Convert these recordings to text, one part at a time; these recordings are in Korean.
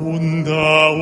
온다오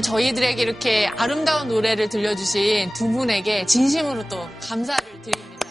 정말 저희들에게 이렇게 아름다운 노래를 들려주신 두 분에게 진심으로 또 감사를 드립니다.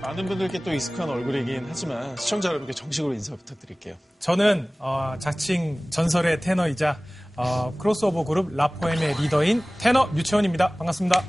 많은 분들께 또 익숙한 얼굴이긴 하지만 시청자 여러분께 정식으로 인사 부탁드릴게요. 저는 어, 자칭 전설의 테너이자 어, 크로스오버 그룹 라포엠의 리더인 테너 유채훈입니다. 반갑습니다.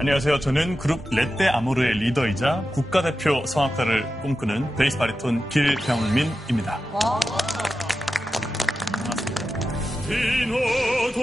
안녕하세요. 저는 그룹 레떼아모르의 리더이자 국가대표 성악가를 꿈꾸는 베이스 바리톤 길병민입니다.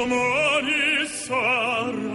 많이 살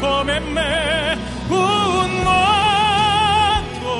come me un mondo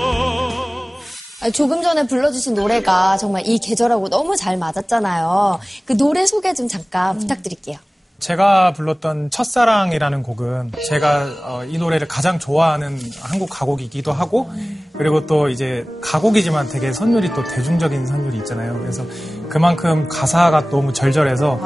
아, 조금 전에 불러주신 노래가 정말 이 계절하고 너무 잘 맞았잖아요. 그 노래 소개 좀 잠깐 부탁드릴게요. 제가 불렀던 첫사랑이라는 곡은 제가 어, 이 노래를 가장 좋아하는 한국 가곡이기도 하고 그리고 또 이제 가곡이지만 되게 선율이 또 대중적인 선율이 있잖아요. 그래서 그만큼 가사가 너무 절절해서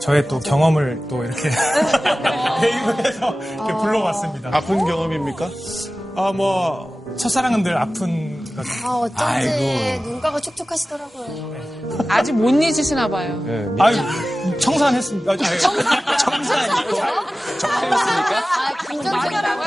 저의 또 경험을 또 이렇게 해서 이렇게 불러봤습니다. 아픈 경험입니까? 아, 뭐, 첫사랑은 늘 아픈 거죠. 아, 어쩐지 눈가가 촉촉하시더라고요. 아직 못 잊으시나 봐요. 예, 미- 아유, 청산했습니다. 아니, 아, 긍정적이라고요?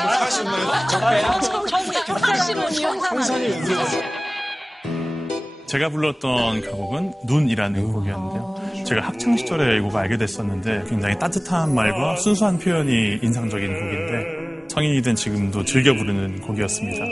제가 불렀던 가곡은 눈이라는 곡이었는데요. 제가 학창 시절에 이 곡을 알게 됐었는데 굉장히 따뜻한 말과 순수한 표현이 인상적인 곡인데 성인이 된 지금도 즐겨 부르는 곡이었습니다.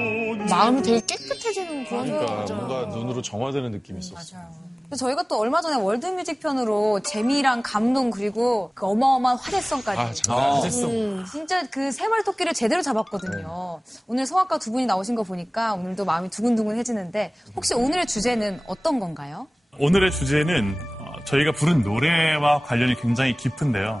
마음이 되게 깨끗해지는 그런 그러니까 거죠. 뭔가 눈으로 정화되는 느낌이 있었어요. 그래서 저희가 또 얼마 전에 월드뮤직 편으로 재미랑 감동 그리고 그 어마어마한 화제성까지 아, 장난. 음, 진짜 그 새말토끼를 제대로 잡았거든요. 오늘 성악가 두 분이 나오신 거 보니까 오늘도 마음이 두근두근해지는데 혹시 오늘의 주제는 어떤 건가요? 오늘의 주제는 어, 저희가 부른 노래와 관련이 굉장히 깊은데요.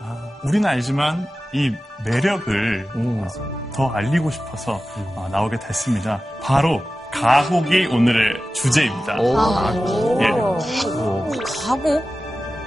아, 우리는 알지만 이 매력을 어, 더 알리고 싶어서 어, 나오게 됐습니다. 바로 가곡이 오늘의 주제입니다. 예. 가곡?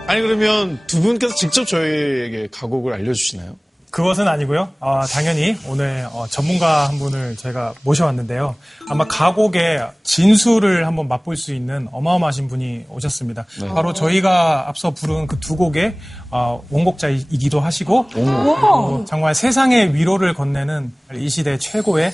아니, 그러면 두 분께서 직접 저희에게 가곡을 알려주시나요? 그것은 아니고요. 아, 당연히 오늘 어, 전문가 한 분을 저희가 모셔왔는데요. 아마 가곡의 진수를 한번 맛볼 수 있는 어마어마하신 분이 오셨습니다. 바로 저희가 앞서 부른 그 두 곡의 어, 원곡자이기도 하시고 어, 정말 세상의 위로를 건네는 이 시대 최고의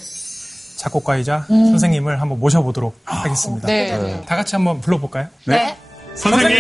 작곡가이자 선생님을 한번 모셔보도록 하겠습니다. 네. 다 같이 한번 불러볼까요? 네. 선생님!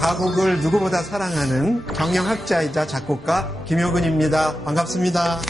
가곡을 누구보다 사랑하는 경영학자이자 작곡가 김효근입니다. 반갑습니다.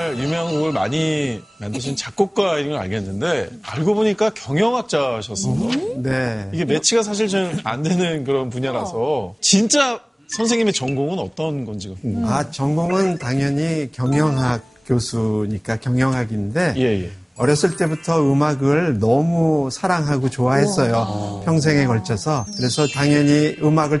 곡을 많이 만드신 작곡가인 걸 알겠는데, 알고 보니까 경영학자셨어요. 네. 이게 매치가 사실 좀안 되는 그런 분야라서, 진짜 선생님의 전공은 어떤 건지가 궁금해요. 아, 전공은 당연히 경영학 교수니까 경영학인데 예, 예. 어렸을 때부터 음악을 너무 사랑하고 좋아했어요. 평생에 걸쳐서. 그래서 당연히 음악을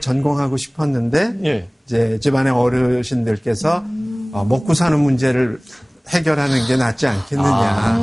전공하고 싶었는데 예. 이제 집안의 어르신들께서 어, 먹고 사는 문제를 해결하는 게 낫지 않겠느냐.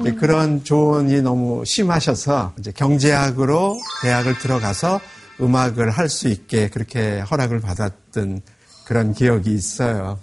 이제 그런 조언이 너무 심하셔서 이제 경제학으로 대학을 들어가서 음악을 할 수 있게 그렇게 허락을 받았던 그런 기억이 있어요.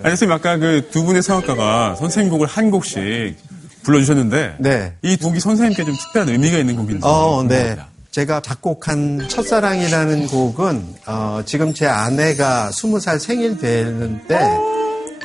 아니, 선생님, 아까 그 두 분의 성악가가 선생님 곡을 한 곡씩 불러주셨는데, 네. 이 곡이 선생님께 좀 특별한 의미가 있는 곡인지. 어, 네. 제가 작곡한 첫사랑이라는 곡은 어, 지금 제 아내가 스무 살 생일 되는 때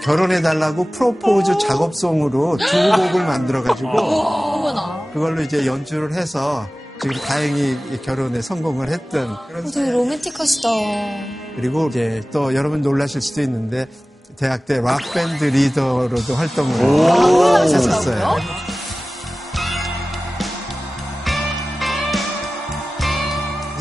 결혼해달라고 프로포즈 작업송으로 두 곡을 만들어가지고 그걸로 이제 연주를 해서 지금 다행히 결혼에 성공을 했던 그런 되게 로맨틱하시다. 그리고 이제 또 여러분 놀라실 수도 있는데 대학 때 락밴드 리더로도 활동을 했었어요.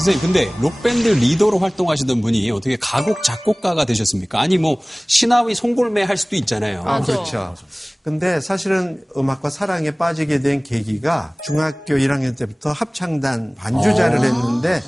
선생님, 근데 록밴드 리더로 활동하시던 분이 어떻게 가곡 작곡가가 되셨습니까? 아니, 뭐, 신화의 송골매 할 수도 있잖아요. 아, 그렇죠. 근데 사실은 음악과 사랑에 빠지게 된 계기가 중학교 1학년 때부터 합창단 반주자를 했는데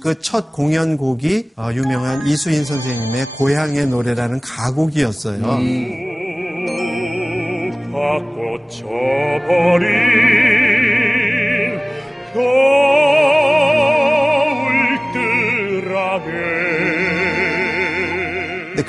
그 첫 공연곡이 어, 유명한 이수인 선생님의 고향의 노래라는 가곡이었어요. 다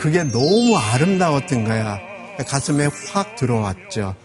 그게 너무 아름다웠던 거야. 가슴에 확 들어왔죠.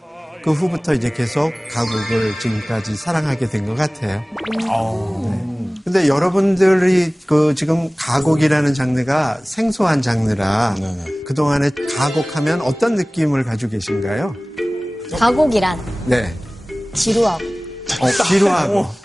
그 후부터 이제 계속 가곡을 지금까지 사랑하게 된 것 같아요. 네. 근데 여러분들이 그 지금 가곡이라는 장르가 생소한 장르라 그동안에 가곡하면 어떤 느낌을 가지고 계신가요? 가곡이란 네. 지루하고 어, 지루하고.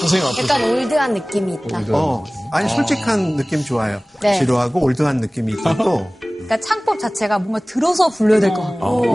선생님 앞에서. 약간 올드한 느낌이 있다. 어, 아니, 솔직한 느낌 좋아요. 네. 지루하고 올드한 느낌이 있고 또. 그러니까 창법 자체가 뭔가 들어서 불러야 될 것 같고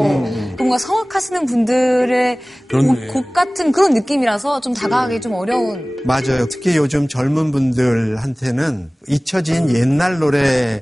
뭔가 성악하시는 분들의. 곡, 곡 같은 그런 느낌이라서 좀 다가가기 좀 어려운 맞아요. 특히 요즘 젊은 분들한테는 잊혀진 옛날 노래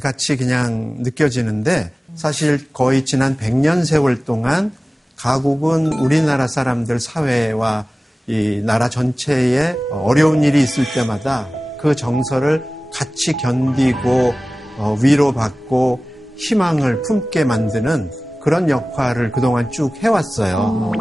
같이 그냥 느껴지는데 사실 거의 지난 100년 세월 동안 가곡은 우리나라 사람들 사회와 이 나라 전체에 어려운 일이 있을 때마다 그 정서를 같이 견디고 어, 위로받고 희망을 품게 만드는 그런 역할을 그동안 쭉 해왔어요.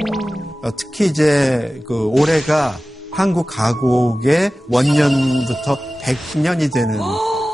어, 특히 이제 그 올해가 한국 가곡의 원년부터 100년이 되는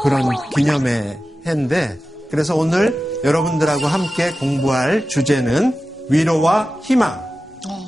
그런 기념의 해인데 그래서 오늘 여러분들하고 함께 공부할 주제는 위로와 희망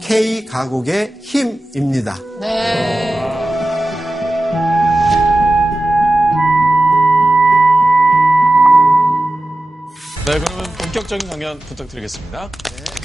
K 가곡의 힘입니다. 네. 네, 그러면 본격적인 강연 부탁드리겠습니다. 자,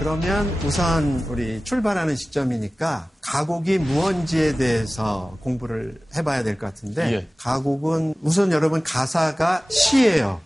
그러면 우선 우리 출발하는 시점이니까 가곡이 무언지에 대해서 공부를 해봐야 될 것 같은데 예. 가곡은 우선 여러분 가사가 시예요.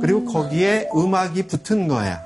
그리고 거기에 음악이 붙은 거야.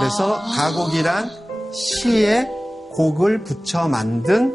그래서 가곡이란 시에 곡을 붙여 만든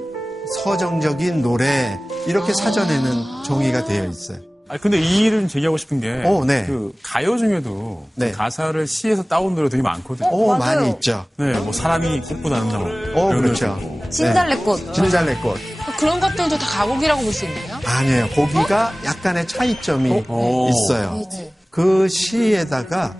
서정적인 노래 이렇게 사전에는 정의가 되어 있어요. 아 근데 이 일은 제기하고 싶은 게, 어, 네. 그 가요 중에도 네. 가사를 시에서 따온 노래 되게 많거든요. 오, 맞아요. 많이 있죠. 네, 뭐 사람이 꽃보다는 장어. 어, 이런 그렇죠. 있고. 진달래꽃 진달래꽃. 그런 것들도 다 가곡이라고 볼 수 있나요? 아니에요. 거기가 약간의 차이점이 어? 있어요. 그 시에다가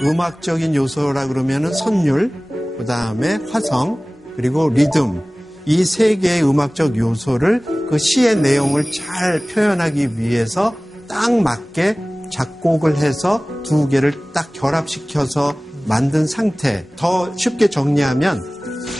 음악적인 요소라 그러면은 선율, 그 다음에 화성, 그리고 리듬. 이 세 개의 음악적 요소를 그 시의 내용을 잘 표현하기 위해서 딱 맞게 작곡을 해서 두 개를 딱 결합시켜서 만든 상태. 더 쉽게 정리하면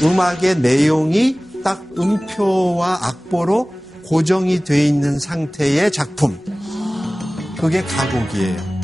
음악의 내용이 딱 음표와 악보로 고정이 돼 있는 상태의 작품. 그게 가곡이에요.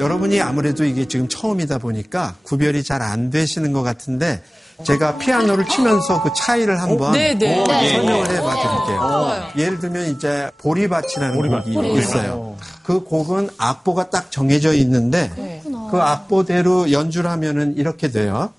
여러분이 아무래도 이게 지금 처음이다 보니까 구별이 잘 안 되시는 것 같은데 제가 피아노를 치면서 그 차이를 한번 네, 네. 어, 네. 설명을 해봐 드릴게요. 좋아요. 예를 들면 이제 보리밭이라는 곡이 있어요. 그 곡은 악보가 딱 정해져 있는데 그 악보대로 연주를 하면은 이렇게 돼요.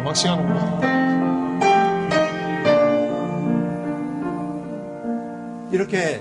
음악 시간 옵니다. 이렇게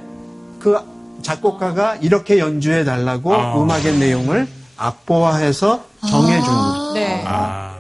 그 작곡가가 이렇게 연주해 달라고 아. 음악의 내용을 악보화해서 정해 준 거예요. 네. 아,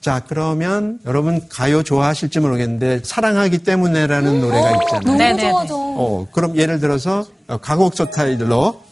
자, 그러면 여러분 가요 좋아하실지 모르겠는데 사랑하기 때문에라는 노래가 있잖아요. 네, 네, 네. 어, 그럼 예를 들어서 어, 가곡 스타일로 이게 지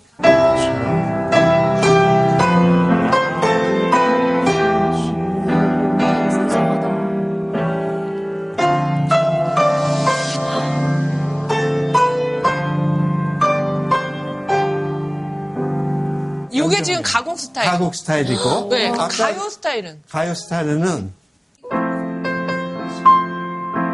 가곡 스타일. 가곡 스타일이고 네. 아까 가요 스타일은. 가요 스타일은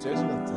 재즈 같아.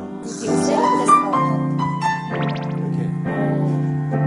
이렇게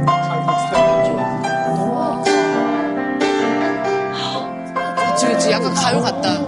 가곡 스타일은 좀. 그치, 그치. 약간 가요 같다.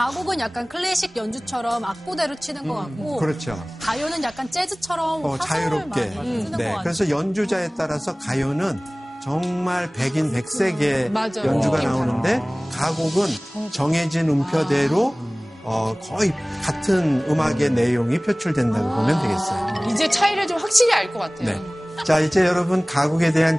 가곡은 약간 클래식 연주처럼 악보대로 치는 것 같고 그렇죠. 가요는 약간 재즈처럼 어, 자유롭게. 많이 쓰는 것 네. 같아요. 그래서 연주자에 따라서 가요는 정말 백인 백색의 맞아요. 연주가 느낌 나오는데 가곡은 정해진 음표대로 어, 거의 같은 음악의 내용이 표출된다고 보면 되겠어요. 이제 차이를 좀 확실히 알 것 같아요. 네. 자, 이제 여러분 가곡에 대한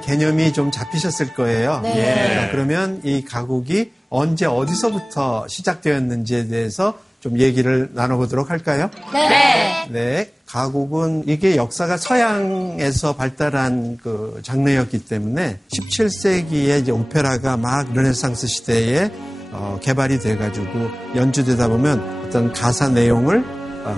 개념이 좀 잡히셨을 거예요. 네. 자, 그러면 이 가곡이 언제 어디서부터 시작되었는지에 대해서 좀 얘기를 나눠보도록 할까요? 네. 네, 가곡은 이게 역사가 서양에서 발달한 그 장르였기 때문에 17세기에 이제 오페라가 막 르네상스 시대에 어, 개발이 돼가지고 연주되다 보면 어떤 가사 내용을 어,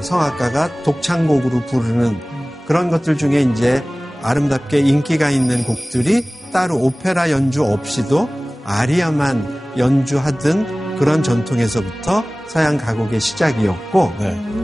성악가가 독창곡으로 부르는 그런 것들 중에 이제 아름답게 인기가 있는 곡들이 따로 오페라 연주 없이도 아리아만 연주하던 그런 전통에서부터 서양 가곡의 시작이었고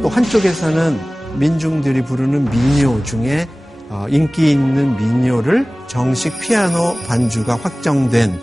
또 한쪽에서는 민중들이 부르는 민요 중에 어, 인기 있는 민요를 정식 피아노 반주가 확정된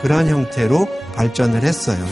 그런 형태로 발전을 했어요.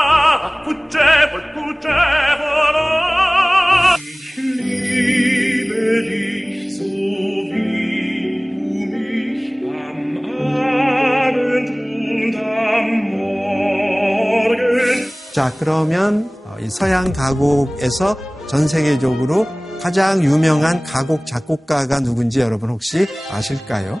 자, 그러면 어, 이 서양 가곡에서 전 세계적으로 가장 유명한 가곡 작곡가가 누군지 여러분 혹시 아실까요?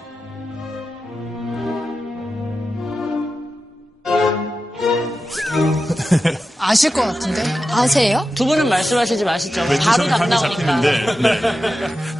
아실 것 같은데? 아세요? 두 분은 말씀하시지 마시죠. 바로 답 나오니까.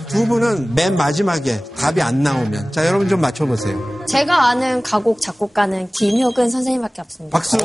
두 분은 맨 마지막에 답이 안 나오면 자, 여러분 좀 맞춰 보세요. 제가 아는 가곡 작곡가는 김효근 선생님밖에 없습니다. 박수.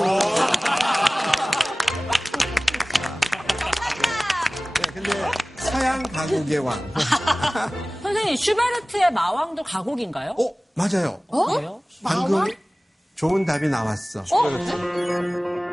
가곡의 왕. 선생님, 슈베르트의 마왕도 가곡인가요? 어, 맞아요. 그래요? 방금 좋은 답이 나왔어. Er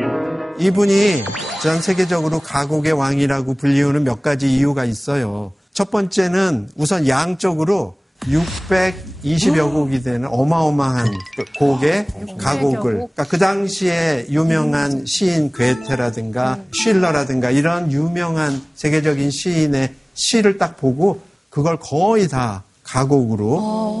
이분이 전 세계적으로 가곡의 왕이라고 불리우는 몇 가지 이유가 있어요. 첫 번째는 우선 양적으로 620여 곡이 되는 어마어마한 곡의 가곡을 그러니까 그 당시에 유명한 시인 괴테라든가 쉴러라든가 이런 유명한 세계적인 시인의 시를 딱 보고 그걸 거의 다 가곡으로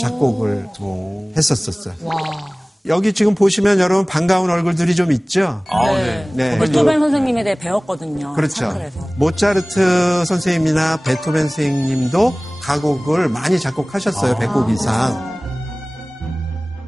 작곡을 했었었어요. 여기 지금 보시면 여러분 반가운 얼굴들이 좀 있죠? 네. 베토벤 선생님에 대해 배웠거든요. 그렇죠. 창틀에서. 모차르트 선생님이나 베토벤 선생님도 가곡을 많이 작곡하셨어요. 100곡 이상.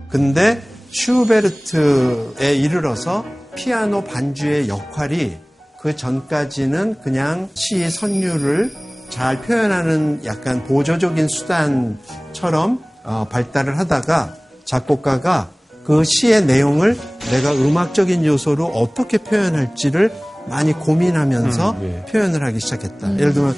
근데 슈베르트에 이르러서 피아노 반주의 역할이 그 전까지는 그냥 시 선율을 잘 표현하는 약간 보조적인 수단처럼 어, 발달을 하다가 작곡가가 그 시의 내용을 내가 음악적인 요소로 어떻게 표현할지를 많이 고민하면서 표현을 하기 시작했다. 예를 들면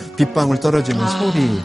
빗방울 떨어지는 소리,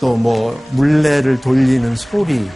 또 뭐 물레를 돌리는 소리,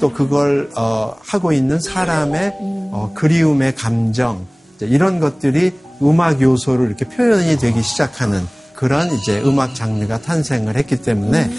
또 그걸 어, 하고 있는 사람의 어, 그리움의 감정 이제 이런 것들이 음악 요소로 이렇게 표현이 되기 시작하는 그런 이제 음악 장르가 탄생을 했기 때문에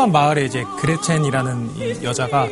평범한 마을에 이제 그레첸이라는 이 여자가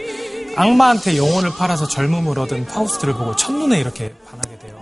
악마한테 영혼을 팔아서 젊음을 얻은 파우스트를 보고 첫눈에 이렇게 반하게 돼요.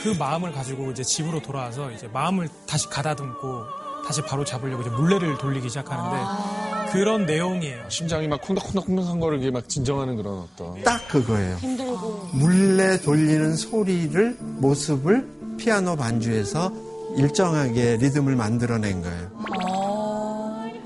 그 마음을 가지고 이제 집으로 돌아와서 이제 마음을 다시 가다듬고 다시 바로 잡으려고 이제 물레를 돌리기 시작하는데 그런 내용이에요. 심장이 막 콩닥콩닥콩닥한 거를 이렇게 막 진정하는 그런 어떤. 딱 그거예요. 힘들고. 물레 돌리는 소리를 모습을 피아노 반주에서 일정하게 리듬을 만들어낸 거예요.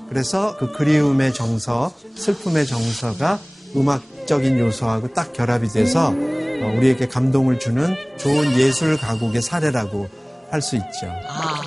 그래서 그 그리움의 정서, 슬픔의 정서가 음악적인 요소하고 딱 결합이 돼서 어, 우리에게 감동을 주는 좋은 예술 가곡의 사례라고 할 수 있죠. 아,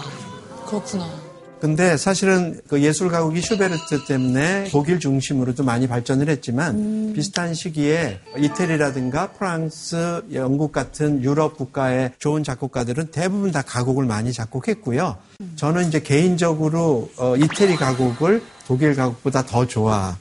그렇구나. 근데 사실은 그 예술 가곡이 슈베르트 때문에 독일 중심으로도 많이 발전을 했지만 비슷한 시기에 이태리라든가 프랑스, 영국 같은 유럽 국가의 좋은 작곡가들은 대부분 다 가곡을 많이 작곡했고요. 저는 이제 개인적으로 어, 이태리 가곡을 독일 가곡보다 더 좋아하는데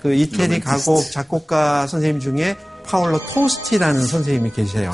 그 이태리 가곡 작곡가 선생님 중에 파울로 토스티라는 선생님이 계세요.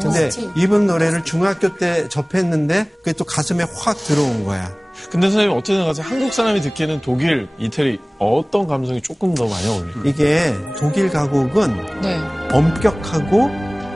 근데 이분 노래를 중학교 때 접했는데 그게 또 가슴에 확 들어온 거야. 근데 선생님 어떻게 생각하세요? 한국 사람이 듣기에는 독일, 이태리 어떤 감성이 조금 더 많이 어울릴까요? 이게 독일 가곡은 네. 엄격하고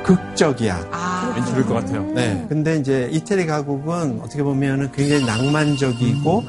극적이야. 아. 왠지 그럴 것 같아요. 네. 근데 이제 이태리 가곡은 어떻게 보면은 굉장히 낭만적이고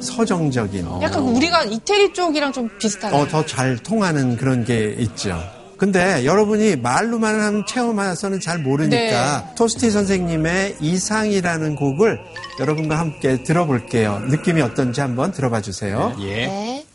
서정적인. 약간 우리가 이태리 쪽이랑 좀 비슷하네. 어, 더 잘 통하는 그런 게 있죠. 근데 여러분이 말로만 하는 체험해서는 잘 모르니까 네. 토스티 선생님의 이상이라는 곡을 여러분과 함께 들어볼게요. 느낌이 어떤지 한번 들어봐 주세요. 예. 네.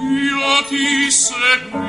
Io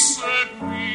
seguì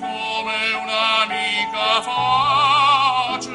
come un'amica face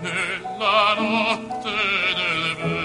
nella notte del velo.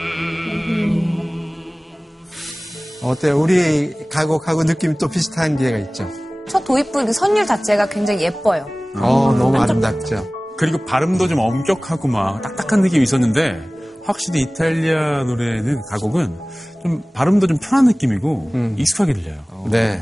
어때요? 우리 가곡하고 느낌이 또 비슷한 게가 있죠. 첫 도입부 그 선율 자체가 굉장히 예뻐요. 어, 너무 아름답죠. 그리고 발음도 좀 엄격하고 막 딱딱한 느낌이 있었는데 확실히 이탈리아 노래는 가곡은 좀 발음도 좀 편한 느낌이고 익숙하게 들려요. 네.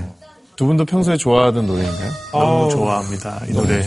두 분도 평소에 좋아하던 노래인가요? 너무 좋아합니다. 이 노래.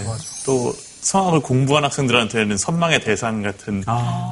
또 성악을 공부한 학생들한테는 선망의 대상 같은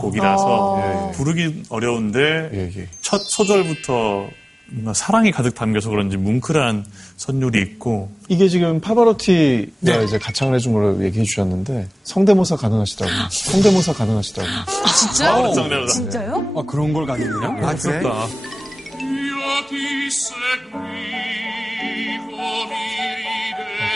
곡이라서 아. 예, 부르기 어려운데 예, 예. 첫 소절부터 뭔가 사랑이 가득 담겨서 그런지 뭉클한 선율이 있고 이게 지금 파바로티가 네. 이제 가창을 해준 걸로 얘기해 주셨는데 성대모사 가능하시다고. 성대모사 가능하시다고. 아, 진짜? 어, 성대모사. 진짜요? 아, 그런 걸 가능해요? 아, 그래? pace.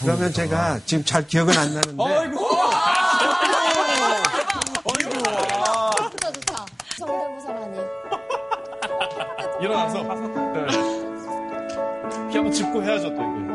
그러면 제가 지금 잘 기억은 안 나는데. 일어나서 네. 피 한번 짚고 해야죠 또 이게.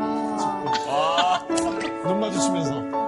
와. 눈 마주치면서.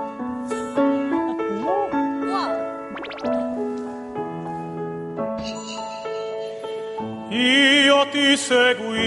Io ti seguì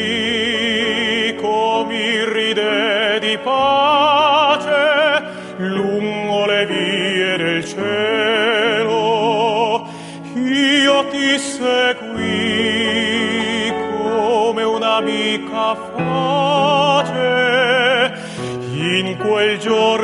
come ride di pace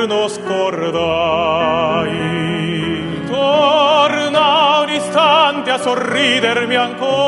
quel giorno scordai. Torna un istante a sorridermi ancora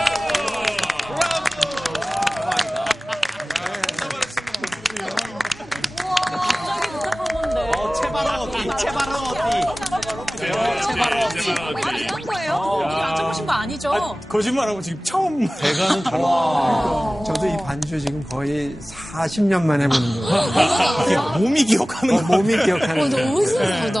지금 처음 대가는 다르다. 저도 이 반주 지금 거의 40년 만에 보는 거예요. 몸이 기억하는 어, 몸이 기억하는 어, 거예요. 너무 신기하다.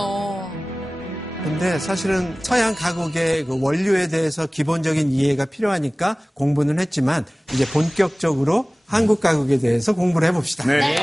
근데 사실은 서양 가곡의 그 원료에 대해서 기본적인 이해가 필요하니까 공부는 했지만 이제 본격적으로 한국 가곡에 대해서 공부를 해봅시다. 네.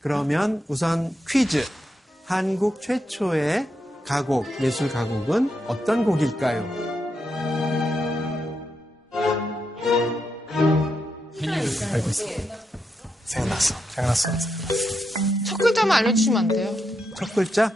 그러면 우선 퀴즈. 한국 최초의 가곡, 예술 가곡은 어떤 곡일까요? 있어. 생각났어. 생각났어. 첫 글자만 알려주시면 안 돼요? 첫 글자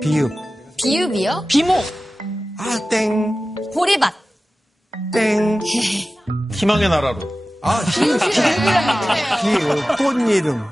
비읍. 비읍이요? 비목. 아, 땡. 보리밭. 땡. 희망의 나라로. 아, 비읍. 비읍. 꽃 이름.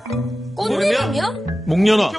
꽃 이름이요? 목련화.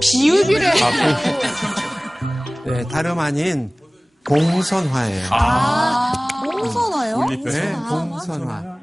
비읍이래. 네, 다름 아닌 봉선화예요. 홍선화요? 네, 봉선화.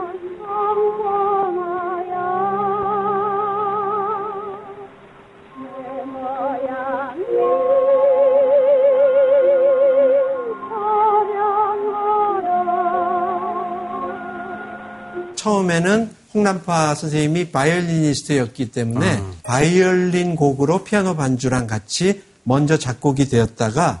처음에는 홍남파 선생님이 바이올리니스트였기 때문에 바이올린 곡으로 피아노 반주랑 같이 먼저 작곡이 되었다가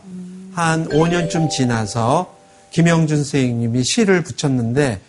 한 5년쯤 지나서 김영준 선생님이 시를 붙였는데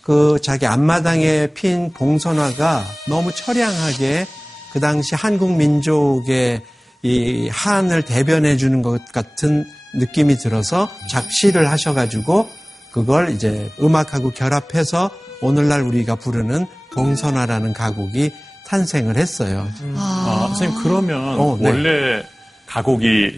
그 자기 앞마당에 핀 봉선화가 너무 처량하게 그 당시 한국 민족의 이 한을 대변해 주는 것 같은 느낌이 들어서 작시를 하셔가지고 그걸 이제 음악하고 결합해서 오늘날 우리가 부르는 봉선화라는 가곡이 탄생을 했어요. 아, 선생님 그러면 어, 네. 원래 가곡이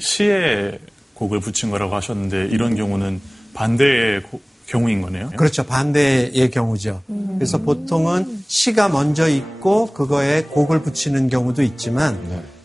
시에 곡을 붙인 거라고 하셨는데 이런 경우는 반대의 고- 경우인 거네요. 그렇죠. 반대의 경우죠. 그래서 보통은 시가 먼저 있고 그거에 곡을 붙이는 경우도 있지만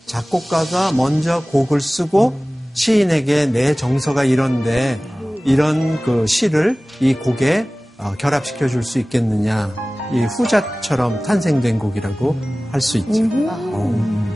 작곡가가 먼저 곡을 쓰고 시인에게 내 정서가 이런데 이런 그 시를 이 곡에 어, 결합시켜 줄 수 있겠느냐. 이 후자처럼 탄생된 곡이라고 할 수 있죠. 어.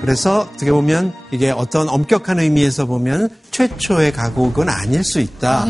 그래서 어떻게 보면 이게 어떤 엄격한 의미에서 보면 최초의 가곡은 아닐 수 있다.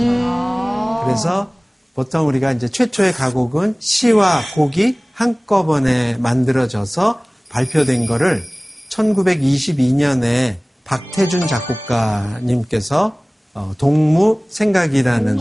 그래서 보통 우리가 이제 최초의 가곡은 시와 곡이 한꺼번에 만들어져서 발표된 거를 1922년에 박태준 작곡가님께서 어, 동무 생각이라는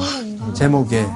제목의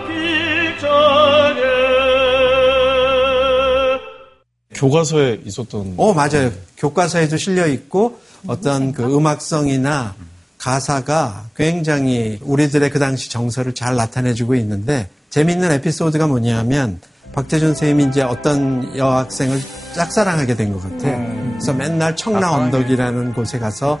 교과서에 있었던. 어, 맞아요. 교과서에도 실려 있고 어떤 그 음악성이나 가사가 굉장히 우리들의 그 당시 정서를 잘 나타내주고 있는데 재밌는 에피소드가 뭐냐면 박태준 선생님이 이제 어떤 여학생을 짝사랑하게 된 것 같아요. 그래서 맨날 청라 언덕이라는 곳에 가서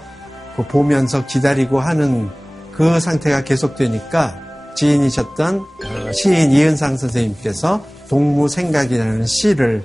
그 보면서 기다리고 하는 그 상태가 계속되니까 지인이셨던 어, 시인 이은상 선생님께서 동무 생각이라는 시를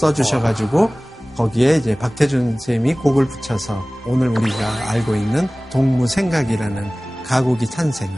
써주셔가지고 거기에 이제 박태준 선생님이 곡을 붙여서 오늘 우리가 알고 있는 동무생각이라는 가곡이 탄생을.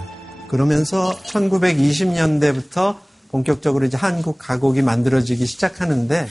그러면서 1920년대부터 본격적으로 이제 한국 가곡이 만들어지기 시작하는데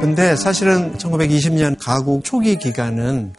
근데 사실은 1920년 가곡 초기 기간은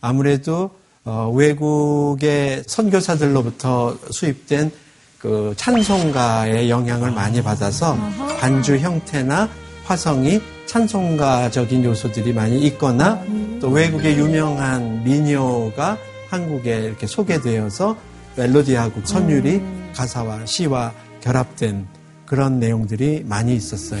아무래도 어, 외국의 선교사들로부터 수입된 그 찬송가의 영향을 많이 받아서 반주 형태나 화성이 찬송가적인 요소들이 많이 있거나 또 외국의 유명한 민요가 한국에 이렇게 소개되어서 멜로디하고 선율이 가사와 시와 결합된 그런 내용들이 많이 있었어요.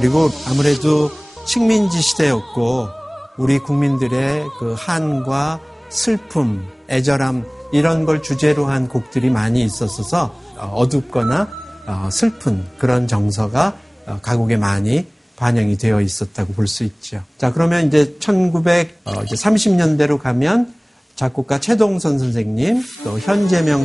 그리고 아무래도 식민지 시대였고 우리 국민들의 그 한과 슬픔, 애절함 이런 걸 주제로 한 곡들이 많이 있었어서 어, 어둡거나 어, 슬픈 그런 정서가 어, 가곡에 많이 반영이 되어 있었다고 볼 수 있죠. 자, 그러면 이제 1930년대로 가면 작곡가 최동선 선생님, 또 현재명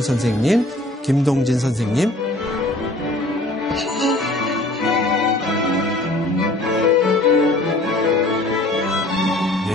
선생님, 김동진 선생님,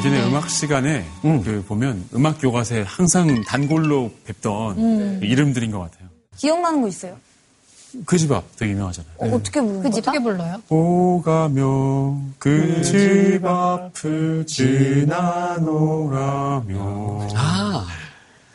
예전에 음악 시간에 그 보면 음악 교과서에 항상 단골로 뵙던 음. 그 이름들인 것 같아요. 기억나는 거 있어요? 그 집 앞 되게 유명하잖아요. 어, 어떻게 부르는 거죠? 어떻게 불러요? 오가며 그 집 앞을 지나노라며 아.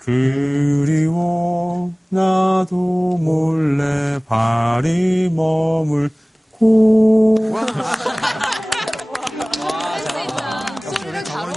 그리워 나도 몰래 발이 머물고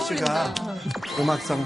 씨가 음악성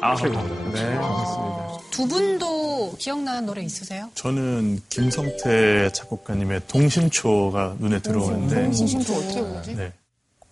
아, 최고입니다. 네, 고맙습니다. 두 분도 기억나는 노래 있으세요? 저는 김성태 작곡가님의 동심초가 눈에 들어오는데 동심초 어떻게 부르지? 네.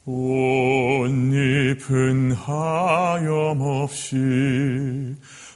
꽃잎은 하염없이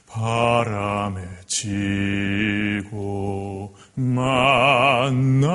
바람에 지고 만날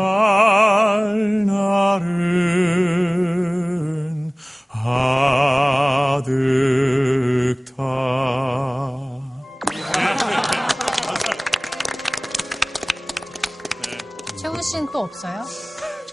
날은 아득타 채훈 씨는 또 없어요?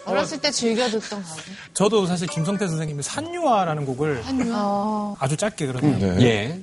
어렸을 때 즐겨 듣던 가수. 저도 사실 김성태 선생님의 산유화라는 곡을 한유아. 아주 짧게 그러면 예.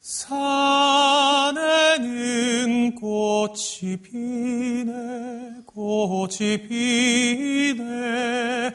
산에는 꽃이 피네 꽃이 피네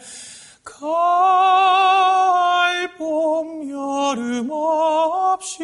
가을 봄 여름 없이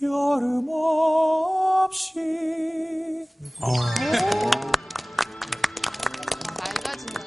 여름 없이 맑아진다.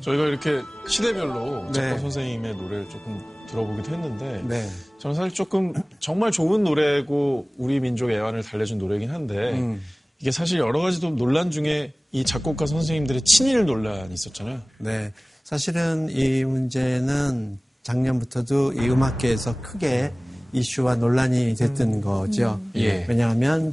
저희가 이렇게 시대별로 작가 네. 선생님의 노래를 조금 들어보기도 했는데 네. 저는 사실 조금 정말 좋은 노래고 우리 민족 애환을 달래준 노래긴 한데 음. 이게 사실 여러 가지 또 논란 중에 이 작곡가 선생님들의 친일 논란이 있었잖아요. 네. 사실은 이 문제는 작년부터도 이 음악계에서 크게 이슈와 논란이 됐던 거죠. 예. 왜냐하면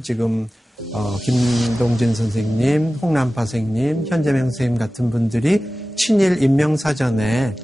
지금 어, 김동진 선생님, 홍남파 선생님, 현재명 선생님 같은 분들이 친일 인명사전에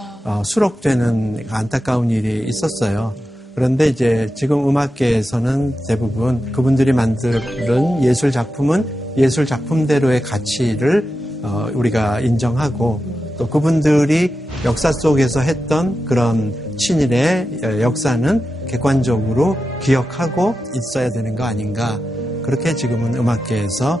어, 수록되는 안타까운 일이 있었어요. 그런데 이제 지금 음악계에서는 대부분 그분들이 만드는 예술 작품은 예술 작품대로의 가치를 어, 우리가 인정하고 또 그분들이 역사 속에서 했던 그런 친일의 어, 역사는 객관적으로 기억하고 있어야 되는 거 아닌가 그렇게 지금은 음악계에서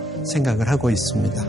생각을 하고 있습니다.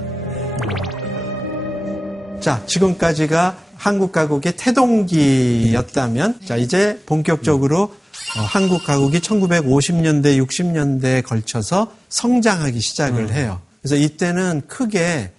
자, 지금까지가 한국 가곡의 태동기였다면, 자, 이제 본격적으로 어, 한국 가곡이 1950년대, 60년대에 걸쳐서 성장하기 시작을 해요. 그래서 이때는 크게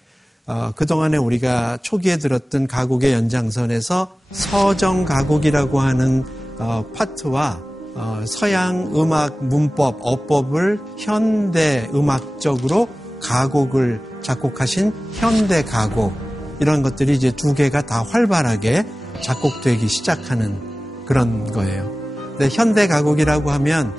어, 그동안에 우리가 초기에 들었던 가곡의 연장선에서 서정 가곡이라고 하는 어, 파트와 어, 서양 음악 문법, 어법을 현대 음악적으로 가곡을 작곡하신 현대 가곡 이런 것들이 이제 두 개가 다 활발하게 작곡되기 시작하는 그런 거예요. 근데 현대 가곡이라고 하면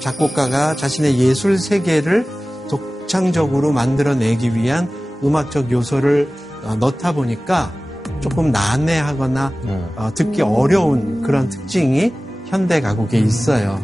작곡가가 자신의 예술 세계를 독창적으로 만들어내기 위한 음악적 요소를 어, 넣다 보니까 조금 난해하거나 어, 듣기 어려운 그런 특징이 현대 가곡에 있어요.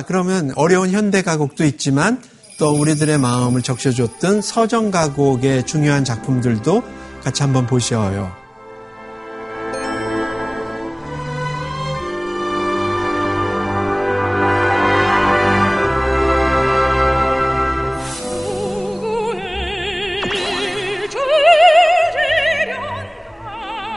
자, 그러면 어려운 현대 가곡도 있지만 또 우리들의 마음을 적셔줬던 서정 가곡의 중요한 작품들도 같이 한번 보셔요.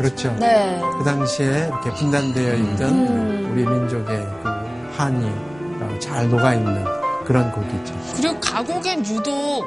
그렇죠. 네. 그 당시에 이렇게 분단되어 있던 음. 우리 민족의 그 한이 어, 잘 녹아있는 그런 곡이죠. 그리고 가곡엔 유독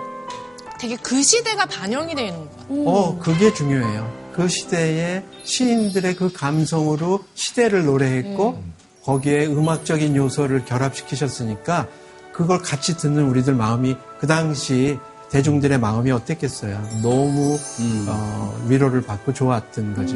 되게 그 시대가 반영이 되어 있는 것 같아요. 어, 그게 중요해요. 그 시대의 시인들의 그 감성으로 시대를 노래했고 거기에 음악적인 요소를 결합시키셨으니까 그걸 같이 듣는 우리들 마음이 그 당시 대중들의 마음이 어땠겠어요. 너무 어, 위로를 받고 좋았던 거죠.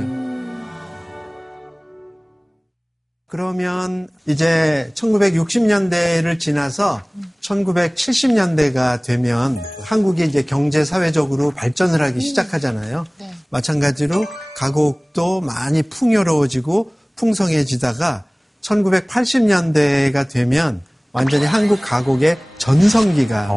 그러면 이제 1960년대를 지나서 1970년대가 되면 한국이 이제 경제 사회적으로 발전을 하기 시작하잖아요. 마찬가지로 가곡도 많이 풍요로워지고 풍성해지다가 1980년대가 되면 완전히 한국 가곡의 전성기가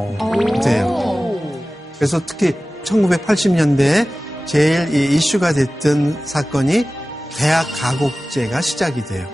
돼요. 그래서 특히 1980년대에 제일 이 이슈가 됐던 사건이 대학 가곡제가 시작이 돼요.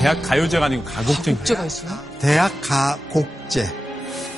대학 가요제가 아니고 가곡제. 가곡제가 있어요? 대학 가곡제.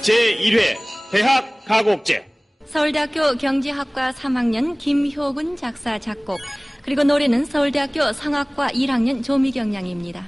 제1회 대학 가곡제 서울대학교 경제학과 3학년 김효근 작사 작곡 그리고 노래는 서울대학교 성악과 1학년 조미경 양입니다.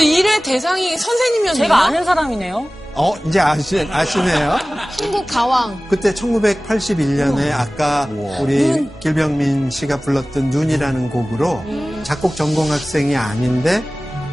근데 그때 1회 대상이 선생님이었나요? 제가 아는 사람이네요. 어, 이제 아시, 아시네요. 한국 가왕. 그때 1981년에 아까 우리 길병민 씨가 불렀던 눈이라는 곡으로 작곡 전공 학생이 아닌데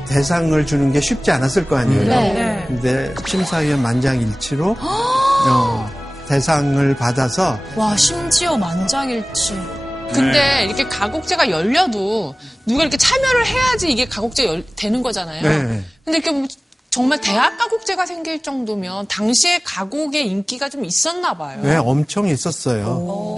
대상을 주는 게 쉽지 않았을 거 아니에요. 네. 네. 근데 심사위원 만장일치로 어, 대상을 받아서 와, 심지어 만장일치. 근데 네. 이렇게 가곡제가 열려도 누가 이렇게 참여를 해야지 이게 가곡제가 열- 되는 거잖아요. 네. 근데 이렇게 뭐 정말 대학 가곡제가 생길 정도면 당시에 가곡의 인기가 좀 있었나 봐요. 네, 엄청 있었어요.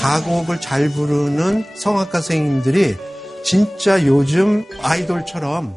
가곡을 잘 부르는 성악가 선생님들이 진짜 요즘 아이돌처럼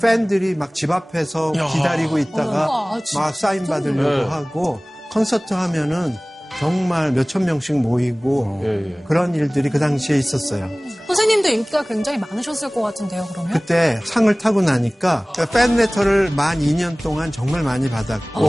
팬들이 막 집 앞에서 야. 기다리고 있다가 우와, 진짜? 막 사인 받으려고 네. 하고 콘서트 하면은 정말 몇천 명씩 모이고 그런 일들이 그 당시에 있었어요. 선생님도 인기가 굉장히 많으셨을 것 같은데요, 그러면? 그때 상을 타고 나니까 팬 레터를 만 2년 동안 정말 많이 받았고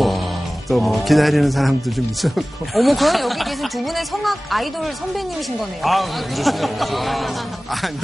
또뭐 기다리는 사람도 좀 있었고 어머, 그럼 여기 계신 두 분의 성악 아이돌 선배님이신 거네요. 아니.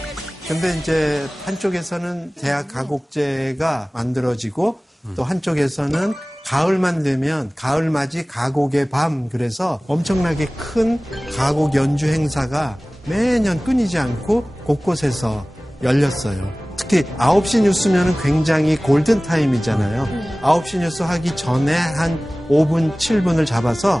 근데 이제 한쪽에서는 대학 가곡제가 만들어지고 또 한쪽에서는 가을만 되면 가을맞이 가곡의 밤 그래서 엄청나게 큰 가곡 연주 행사가 매년 끊이지 않고 곳곳에서 열렸어요. 특히 9시 뉴스면은 굉장히 골든 타임이잖아요. 9시 뉴스 하기 전에 한 5분, 7분을 잡아서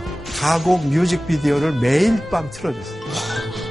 가곡 뮤직비디오를 매일 밤 틀어줬어요.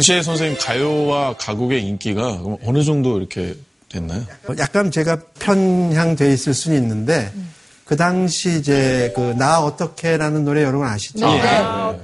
당시에 선생님 가요와 가곡의 인기가 어느 정도 이렇게 됐나요? 약간 제가 편향돼 있을 수는 있는데 그 당시 이제 그 나 어떻게라는 노래 여러분 아시죠? 네.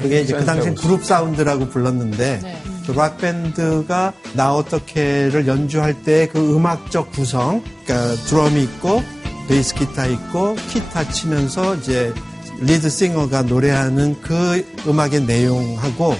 그게 이제 그 당시 그룹 사운드라고 불렀는데 네. 그락 밴드가 나 어떻게를 연주할 때 그 음악적 구성, 그러니까 드럼이 있고 베이스 기타 있고 기타 치면서 이제 리드 싱어가 노래하는 그 음악의 내용하고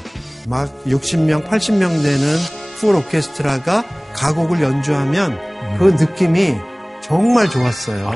막 60명, 80명 되는 full 오케스트라가 가곡을 연주하면 그 느낌이 정말 좋았어요.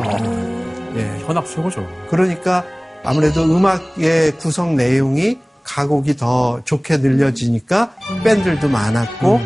예. 현악 최고죠. 그러니까 아무래도 음악의 구성 내용이 가곡이 더 좋게 들려지니까 팬들도 많았고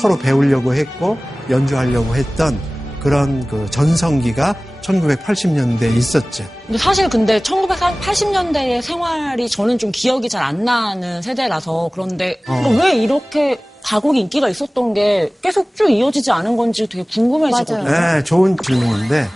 서로 배우려고 했고 연주하려고 했던 그런 그 전성기가 1980년대에 있었죠. 근데 사실 근데 1980년대의 생활이 저는 좀 기억이 잘 안 나는 세대라서 그런데 어. 왜 이렇게 가곡 인기가 있었던 게 계속 쭉 이어지지 않은 건지 되게 궁금해지거든요. 네, 좋은 질문인데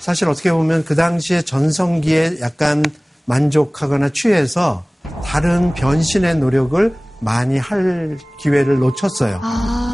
사실 어떻게 보면 그 당시에 전성기에 약간 만족하거나 취해서 다른 변신의 노력을 많이 할 기회를 놓쳤어요.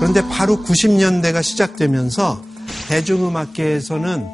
그런데 바로 90년대가 시작되면서 대중음악계에서는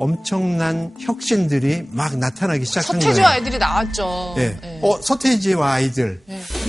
엄청난 혁신들이 막 나타나기 시작한 거예요. 서태지와 아이들이 나왔죠. 예. 어, 서태지와 아이들.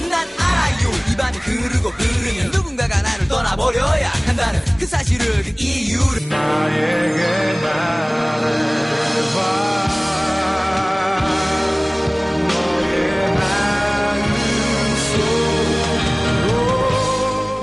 난 알아요 입안이 흐르고 흐르면 누군가가 나를 떠나버려야 한다는 그 사실을 그 이유를 나에게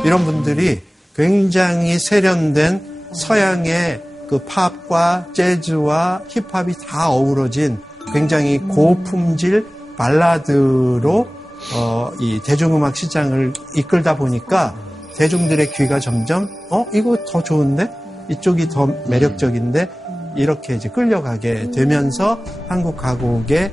이런 분들이 굉장히 세련된 서양의 그 팝과 재즈와 힙합이 다 어우러진 굉장히 고품질 발라드로 어, 이 대중음악 시장을 이끌다 보니까 대중들의 귀가 점점 어 이거 더 좋은데? 이쪽이 더 매력적인데? 이렇게 이제 끌려가게 되면서 한국 가곡의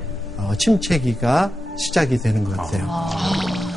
어, 침체기가 시작이 되는 것 같아요.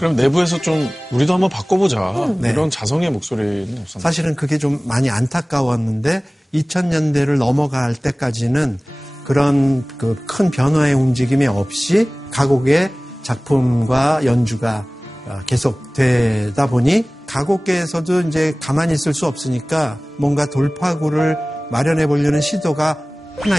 그럼 내부에서 좀 우리도 한번 바꿔보자 네. 이런 자성의 목소리는 없었나요? 사실은 그게 좀 많이 안타까웠는데 2000년대를 넘어갈 때까지는 그런 그 큰 변화의 움직임이 없이 가곡의 작품과 연주가 어, 계속 되다 보니 가곡계에서도 이제 가만히 있을 수 없으니까 뭔가 돌파구를 마련해 보려는 시도가 하나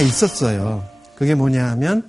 있었어요. 그게 뭐냐 하면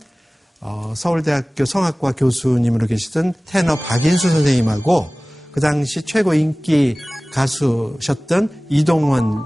어, 서울대학교 성악과 교수님으로 계시던 테너 박인수 선생님하고 그 당시 최고 인기 가수셨던 이동원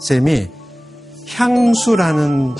쌤이 향수라는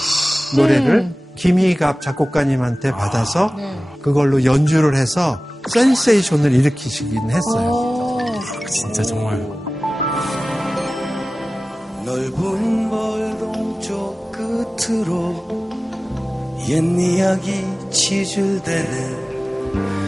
노래를 김희갑 작곡가님한테 받아서 그걸로 연주를 해서 센세이션을 일으키시긴 했어요. 진짜 정말. 넓은 벌동 쪽 끝으로 옛 이야기 치줄대네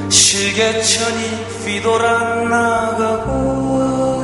실개천이 휘돌아 나가고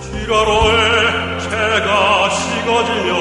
지가로에 채가 식어지면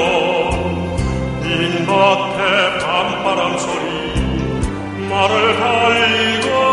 빈밭에 밤바람 소리 말을 달리고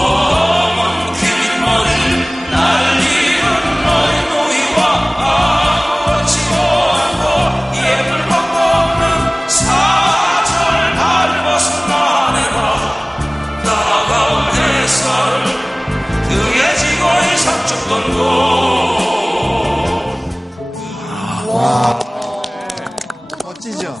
멋지죠?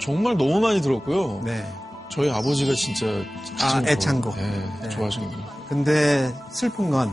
정말 너무 많이 들었고요. 네. 저희 아버지가 진짜 아, 애창곡. 거, 네, 좋아하시는 거. 근데 슬픈 건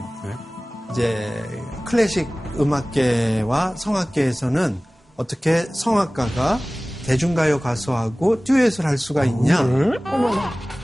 이제 클래식 음악계와 성악계에서는 어떻게 성악가가 대중가요 가수하고 듀엣을 할 수가 있냐?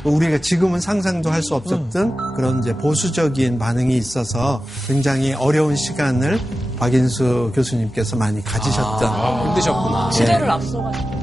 우리가 지금은 상상도 할 수 없었던 그런 이제 보수적인 반응이 있어서 굉장히 어려운 시간을 박인수 교수님께서 많이 가지셨던 아, 힘드셨구나. 시대를 앞서가지고.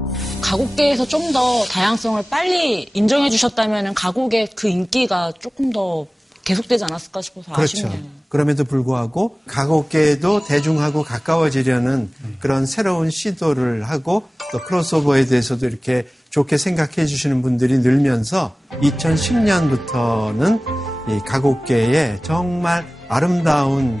가곡계에서 좀 더 다양성을 빨리 인정해 주셨다면 가곡의 그 인기가 조금 더 계속되지 않았을까 싶어서 그렇죠. 아쉽네요. 그럼에도 불구하고 가곡계에도 대중하고 가까워지려는 그런 새로운 시도를 하고 또 크로스오버에 대해서도 이렇게 좋게 생각해 주시는 분들이 늘면서 2010년부터는 이 가곡계에 정말 아름다운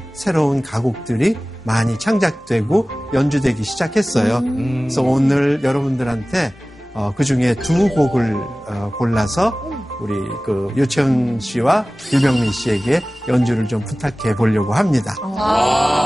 새로운 가곡들이 많이 창작되고 연주되기 시작했어요. 그래서 오늘 여러분들한테 어, 그 중에 두 곡을 어, 골라서 우리 그 유채현 씨와 유병민 씨에게 연주를 좀 부탁해 보려고 합니다.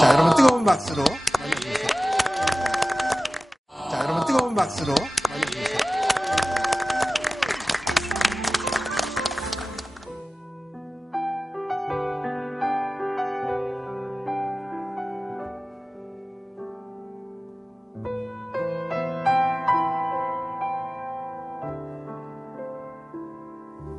자, 여러분 뜨거운 박수로 박수로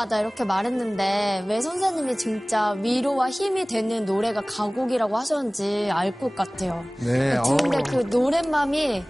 올드하다 이렇게 말했는데 왜 선생님이 진짜 위로와 힘이 되는 노래가 가곡이라고 하셨는지 알 것 같아요. 네, 듣는데 어. 그 노랫말이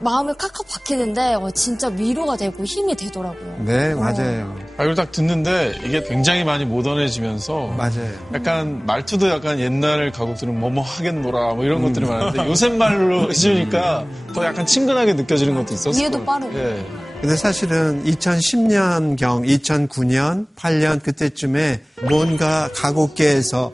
마음에 칵칵 박히는데 어, 진짜 위로가 되고 힘이 되더라고요. 네, 맞아요. 아, 이걸 딱 듣는데 이게 굉장히 많이 모던해지면서 맞아요. 약간 말투도 약간 옛날 가곡들은 뭐뭐 하겠노라 뭐 이런 것들이 많은데 요새 말로 해주니까 더 약간 친근하게 느껴지는 것도 있었어요. 이해도 빠르고. 예. 근데 사실은 2010년경, 2009년, 8년 그때쯤에 뭔가 가곡계에서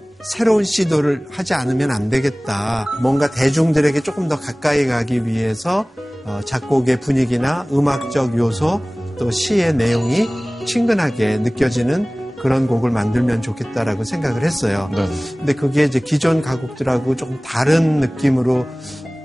새로운 시도를 하지 않으면 안 되겠다. 뭔가 대중들에게 조금 더 가까이 가기 위해서 어, 작곡의 분위기나 음악적 요소 또 시의 내용이 친근하게 느껴지는 그런 곡을 만들면 좋겠다라고 생각을 했어요. 근데 그게 이제 기존 가곡들하고 조금 다른 느낌으로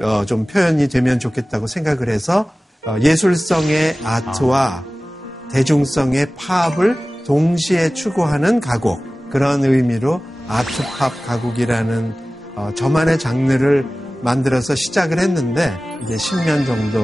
어, 좀 표현이 되면 좋겠다고 생각을 해서 어, 예술성의 아트와 대중성의 팝을 동시에 추구하는 가곡 그런 의미로 아트팝 가곡이라는 어, 저만의 장르를 만들어서 시작을 했는데 이제 10년 정도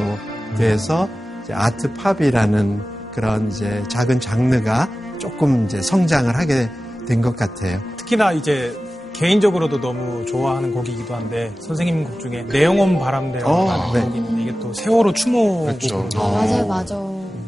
돼서 아트팝이라는 그런 이제 작은 장르가 조금 이제 성장을 하게 된 것 같아요. 특히나 이제 개인적으로도 너무 좋아하는 곡이기도 한데 선생님 곡 중에 내영원 바람대라는 어, 네. 곡이 있는데 이게 또 세월호 추모 그렇죠. 곡으로 아, 맞아요, 맞아.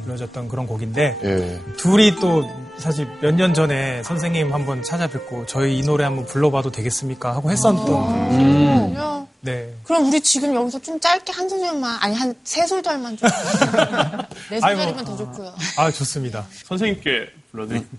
불려졌던 그런 곡인데 예. 둘이 또 사실 몇 년 전에 선생님 한번 찾아뵙고 저희 이 노래 한번 불러봐도 되겠습니까 하고 했었던 음. 요 네. 그럼 우리 지금 여기서 좀 짧게 한 소절만 아니 한 세 소절만 좀. 네. 소절이면 더 좋고요. 아 좋습니다. 선생님께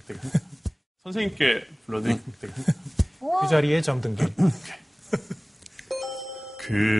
되겠습니다. 선생님께 되겠습니다. 그 자리에 점등길.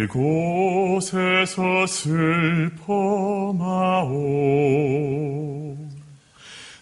그곳에서 슬퍼마오.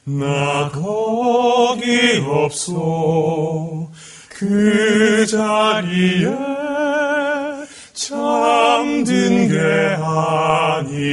나 거기 없어 그 자리에 잠든 게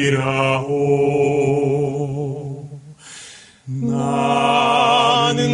아니라오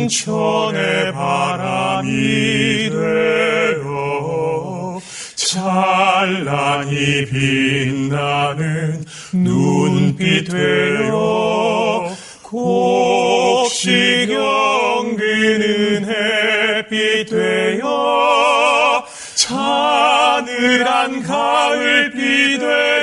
나는 천의 바람이 되어 찬란히 빛나는 눈빛 되어 곡시 경기는 햇빛 되어 차늘한 가을비 되어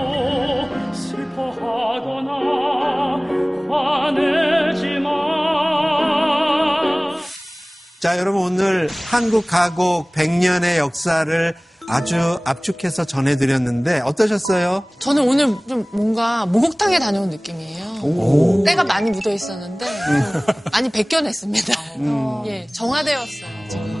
한국 가곡 100년의 역사를 아주 압축해서 전해드렸는데 어떠셨어요? 저는 오늘 좀 뭔가 목욕탕에 다녀온 느낌이에요. 오. 때가 많이 묻어 있었는데 음. 많이 벗겨냈습니다. 음. 예, 정화되었어요. 정말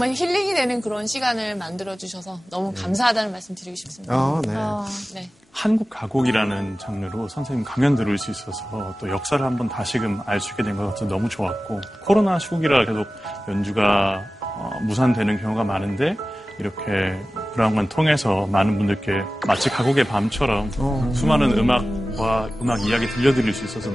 정말 힐링이 되는 그런 시간을 만들어 주셔서 너무 감사하다는 말씀 드리고 싶습니다. 어, 네. 어, 네. 한국 가곡이라는 장르로 선생님 강연 들을 수 있어서 또 역사를 한번 다시금 알 수 있게 된 것 같아서 너무 좋았고 코로나 시국이라 계속 연주가 어, 무산되는 경우가 많은데 이렇게 브라운관 통해서 많은 분들께 마치 가곡의 밤처럼 어. 수많은 음악과 음악 이야기 들려드릴 수 있어서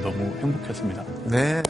너무 행복했습니다. 네.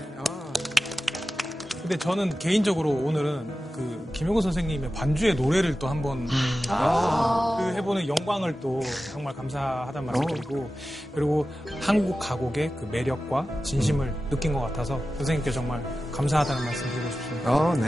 근데 저는 개인적으로 오늘은 그 김용호 선생님의 반주의 노래를 또 한번 아. 그 해보는 영광을 또 정말 감사하다는 말씀드리고 그리고 한국 가곡의 그 매력과 진심을 느낀 것 같아서 선생님께 정말 감사하다는 말씀드리고 싶습니다. 어, 네.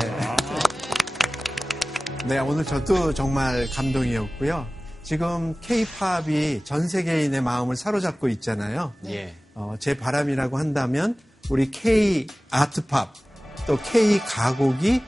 네, 오늘 저도 정말 감동이었고요. 지금 케이팝이 전 세계인의 마음을 사로잡고 있잖아요. 예. 어, 제 바람이라고 한다면 우리 K 아트팝 또 K 가곡이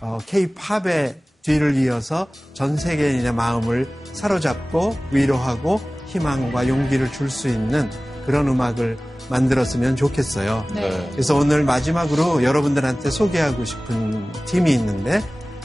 어, K 팝의 뒤를 이어서 전 세계인의 마음을 사로잡고 위로하고 희망과 용기를 줄 수 있는 그런 음악을 만들었으면 좋겠어요. 네. 그래서 오늘 마지막으로 여러분들한테 소개하고 싶은 팀이 있는데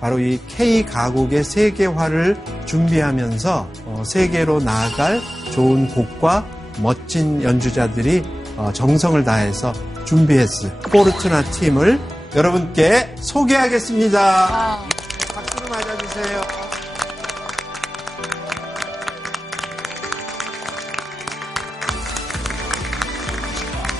바로 이 K 가곡의 세계화를 준비하면서 어, 세계로 나아갈 좋은 곡과 멋진 연주자들이 어, 정성을 다해서 준비했을 포르투나 팀을 여러분께 소개하겠습니다. 박수로 맞아주세요.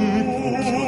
Ooh.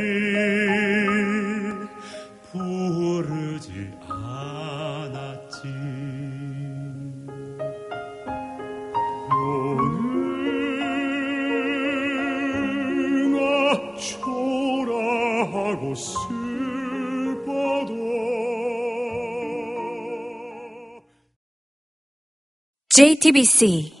TBC.